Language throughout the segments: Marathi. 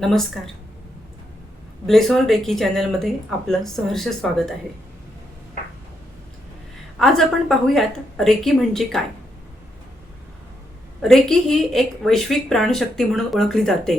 नमस्कार. ब्लेसॉल रेकी चॅनलमध्ये आपलं सहर्ष स्वागत आहे. आज आपण पाहूयात रेकी म्हणजे काय? रेकी ही एक वैश्विक प्राणशक्ती म्हणून ओळखली जाते.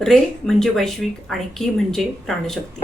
रे म्हणजे वैश्विक आणि की म्हणजे प्राणशक्ती.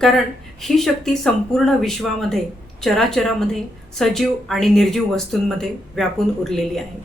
कारण ही शक्ती संपूर्ण विश्वामध्ये चराचरामध्ये सजीव आणि निर्जीव वस्तूंमध्ये व्यापून उरलेली आहे.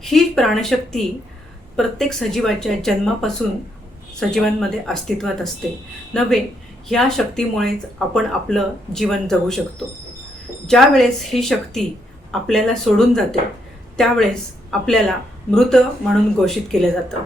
ही प्राणशक्ती प्रत्येक सजीवाच्या जन्मापासून सजीवांमध्ये अस्तित्वात असते. नव्हे ह्या शक्तीमुळेच आपण आपलं जीवन जगू शकतो. ज्या वेळेस ही शक्ती आपल्याला सोडून जाते त्यावेळेस आपल्याला मृत म्हणून घोषित केलं जातं.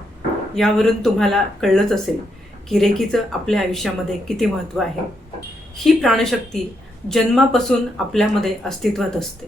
यावरून तुम्हाला कळलंच असेल की रेकीचं आपल्या आयुष्यामध्ये किती महत्त्व आहे. ही प्राणशक्ती जन्मापासून आपल्यामध्ये अस्तित्वात असते.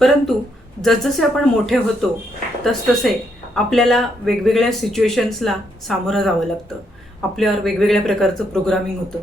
परंतु जसजसे आपण मोठे होतो तसतसे आपल्याला वेगवेगळ्या सिच्युएशन्सला सामोरं जावं लागतं. आपल्यावर वेगवेगळ्या प्रकारचं प्रोग्रामिंग होतं.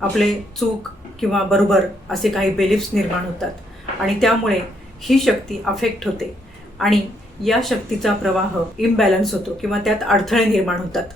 आपले चूक किंवा बरोबर असे काही बेलिफ्स निर्माण होतात. आणि त्यामुळे ही शक्ती अफेक्ट होते. आणि या शक्तीचा प्रवाह इम्बॅलन्स होतो किंवा त्यात अडथळे निर्माण होतात.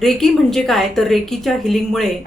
रेकी म्हणजे काय? तर रेकीच्या हिलिंगमुळे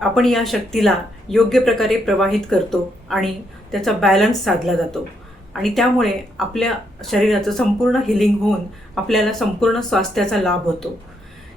आपण या शक्तीला योग्य प्रकारे प्रवाहित करतो आणि त्याचा बॅलन्स साधला जातो. आणि त्यामुळे आपल्या शरीराचं संपूर्ण हिलिंग होऊन आपल्याला संपूर्ण स्वास्थ्याचा लाभ होतो.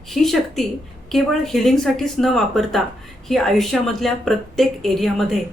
ही शक्ती केवळ हिलिंगसाठीच न वापरता ही आयुष्यामधल्या प्रत्येक एरियामध्ये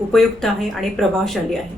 उपयुक्त आहे आणि प्रभावशाली आहे.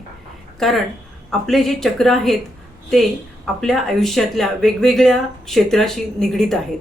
कारण आपले जे चक्र आहेत ते आपल्या आयुष्यातल्या वेगवेगळ्या क्षेत्राशी निगडीत आहेत.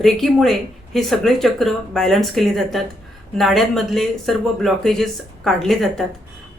रेकीमुळे हे सगळे चक्र बॅलन्स केले जातात. नाड्यांमधले सर्व ब्लॉकेजेस काढले जातात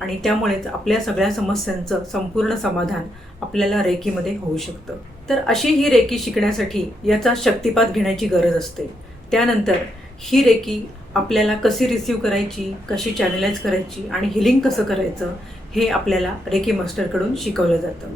आणि त्यामुळेच आपल्या सगळ्या समस्यांचं संपूर्ण समाधान आपल्याला रेकीमध्ये होऊ शकतं. तर अशी ही रेकी शिकण्यासाठी याचा शक्तिपात घेण्याची गरज असते. त्यानंतर ही रेकी आपल्याला कशी रिसीव करायची कशी चॅनलाइज करायची आणि हिलिंग कसं करायचं हे आपल्याला रेकी मास्टरकडून शिकवलं जातं.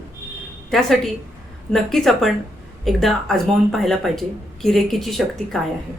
त्यासाठी नक्कीच आपण एकदा आजमावून पाहायला पाहिजे की रेकीची शक्ती काय आहे.